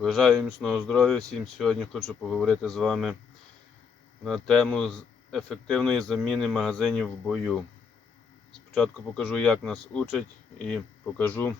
Бажаю міцного здоров'я всім. Сьогодні хочу поговорити з вами на тему ефективної заміни магазинів в бою. Спочатку покажу, як нас учать, і покажу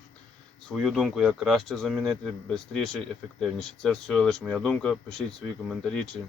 свою думку, як краще замінити, швидше і ефективніше. Це все лише моя думка. Пишіть свої коментарі, чи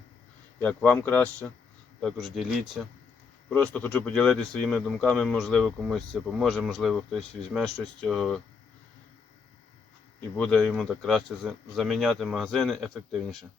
як вам краще. Також діліться. Просто хочу поділитися своїми думками, можливо, комусь це поможе, можливо, хтось візьме щось з цього і буде йому так краще заміняти магазини ефективніше.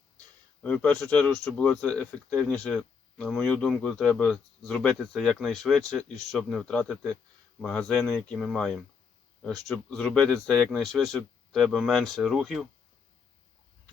Ну і в першу чергу, щоб було це ефективніше, на мою думку, треба зробити це якнайшвидше і щоб не втратити магазини, які ми маємо. Щоб зробити це якнайшвидше, треба менше рухів.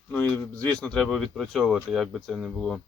Ну і, звісно, треба відпрацьовувати, як би це не було.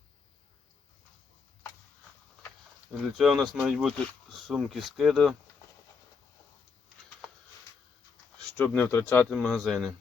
Для цього у нас мають бути сумки скиду, щоб не втрачати магазини.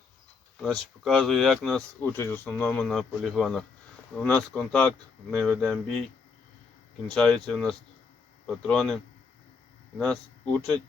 Значить, показую, як нас учать в основному на полігонах. У нас контакт, ми ведемо бій, кінчаються у нас патрони. Нас учать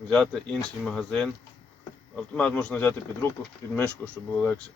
взяти інший магазин. Автомат можна взяти під руку, під мишку, щоб було легше.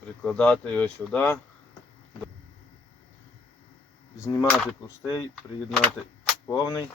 Прикладати його сюди. Знімати пустий, приєднати повний,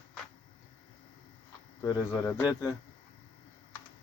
перезарядити.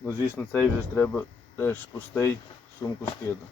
Ну, звісно, цей вже треба теж пустий сумку скиду.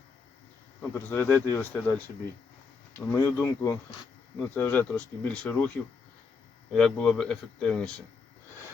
Ну, перезарядити і вести далі бій. На мою думку, ну це вже трошки більше рухів, як було б ефективніше.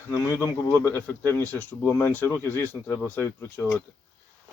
На мою думку, було б ефективніше, щоб було менше рухів, звісно, треба все відпрацьовувати.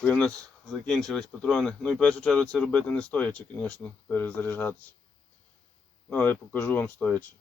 Коли в нас закінчились патрони. Ну і в першу чергу це робити не стоячи, звісно, перезаряджатися. Ну, але покажу вам стоячи.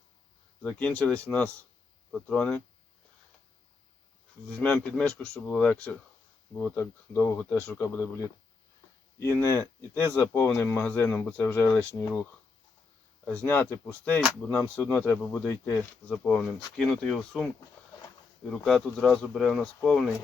Закінчились у нас патрони. Візьмемо підмишку, щоб було легше, бо так довго теж рука буде боліти. І не йти за повним магазином, бо це вже лишній рух. А зняти пустий, бо нам все одно треба буде йти за повним. Скинути його в сумку. І рука тут зразу бере у нас повний.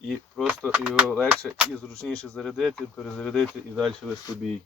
І просто його легше і зручніше зарядити, перезарядити і далі вести бій.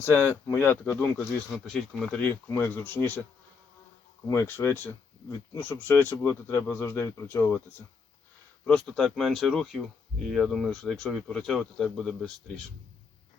Це моя така думка, звісно, пишіть коментарі, кому як зручніше, кому як швидше. Ну, щоб швидше було, то треба завжди відпрацьовувати це. Просто так менше рухів, і я думаю, що якщо відпрацьовувати, так буде швидше.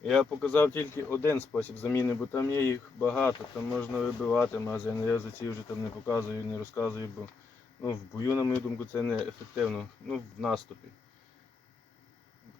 Я показав тільки один спосіб заміни, бо там є їх багато, там можна вибивати магазин. Я за ці вже там не показую, не розказую, бо ну, в бою, на мою думку, це не ефективно. Ну, в наступі.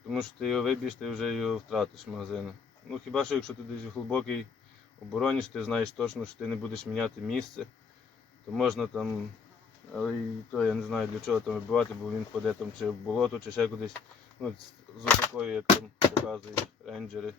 Тому що ти його виб'єш, ти вже його втратиш магазину. Ну хіба що якщо ти десь глибокій обороні, ти знаєш точно, що ти не будеш міняти місце, то можна там. Але і то я не знаю для чого там вибивати, бо він впаде там чи в болото, чи ще кудись. Ну, з з такою, як там показують рейнджери.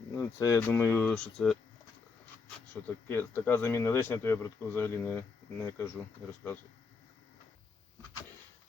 Ну, це я думаю, що це що таке, така заміна лишня, то я про таку взагалі не, не кажу, не розказую.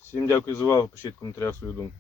Всім дякую за увагу, пишіть в свою думку.